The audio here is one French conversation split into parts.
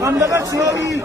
なんだか強い。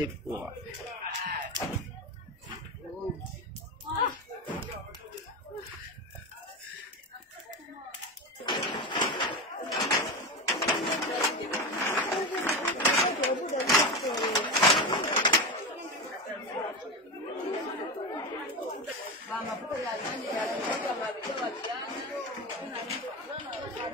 Depot. Vamos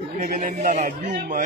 Ingine nenda na Juma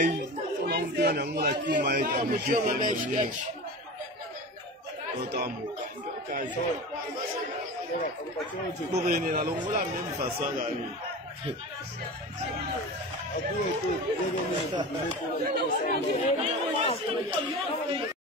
Bon,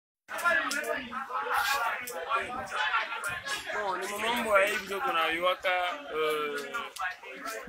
biso kuna oywaka euh,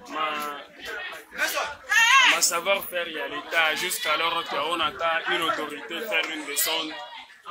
ma, ma savoir faire ya l'état. Jusqu'alors que on ata une autorité faire une descente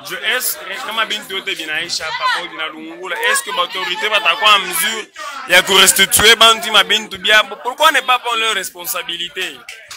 je estce kama bini to te bina échappa modi na lungula est-ce que baautorité batakua en mesure ya korestituer bantu mabintu biabo pourquoi ne pas prendre leur responsabilité?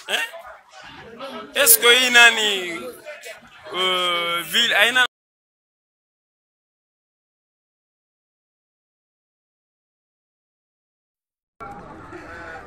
Hein? est-ce que i nani euh, ville aina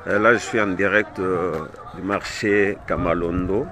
Là, je suis en direct euh, du marché Kamalondo,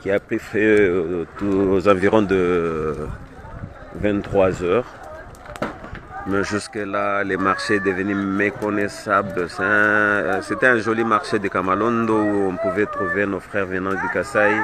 qui a pris fait euh, aux environs de 23 heures. Mais jusque-là, les marchés est devenu méconnaissable. C'était un, joli marché de Kamalondo où on pouvait trouver nos frères venant du Kasaï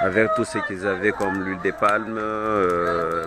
avec tout ce qu'ils avaient comme l'huile de palme, euh,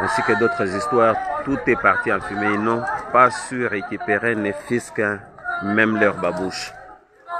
ainsi que d'autres histoires. Tout est parti en fumée. Ils n'ont pas su récupérer ne fils qu'un, même leur babouche.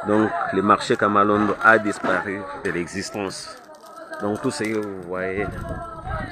Donc le marché Kamalondo a disparu de l'existence. Donc tout ce que vous voyez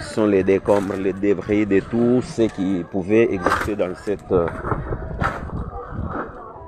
sont les décombres, les débris de tout ce qui pouvait exister dans cette, euh,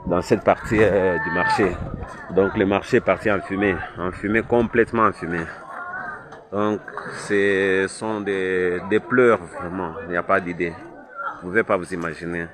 dans cette partie euh, du marché. Donc le marché est parti en fumée, en fumée, complètement en fumée. Donc, ce sont des, pleurs, vraiment. Il n'y a pas d'idée. Vous ne pouvez pas vous imaginer.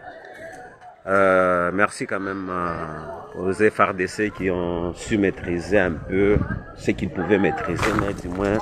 Euh, merci quand même euh, aux FRDC qui ont su maîtriser un peu ce qu'ils pouvaient maîtriser, mais du moins,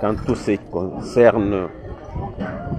quand tout ce qui concerne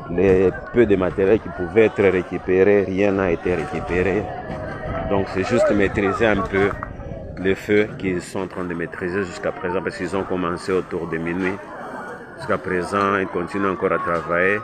les peu de matériel qui pouvaient être récupérés, rien n'a été récupéré. Donc, c'est juste maîtriser un peu les feux qu'ils sont en train de maîtriser jusqu'à présent parce qu'ils ont commencé autour de minuit. Jusqu'à présent, ils continuent encore à travailler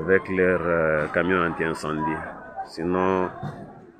avec leur euh, camion anti-incendie. Sinon,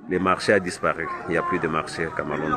le marché a disparu. Il n'y a plus de marché à Kamalondo.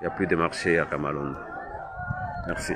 Il n'y a plus de marché à Kamalondo. Merci.